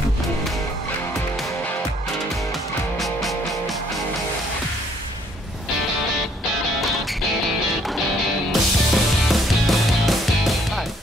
Hi,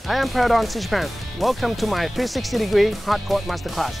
I am Paradorn Srichaphan. Welcome to my 360 degree hard court masterclass.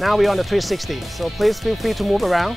Now we're on the 360, so please feel free to move around.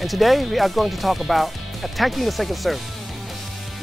And today we are going to talk about attacking the second serve.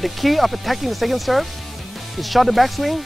The key of attacking the second serve is short the backswing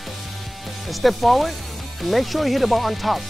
and step forward and make sure you hit the ball on top.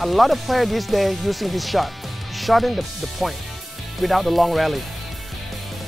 A lot of players these days using this shot, shorten the, the point without the long rally.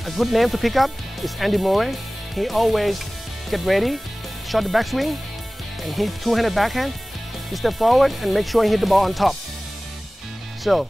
A good name to pick up is Andy Murray. He always get ready, shot the backswing, and hit two-handed backhand. He step forward and make sure he hit the ball on top. So,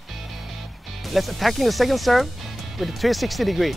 let's attacking the second serve with a 360 degree.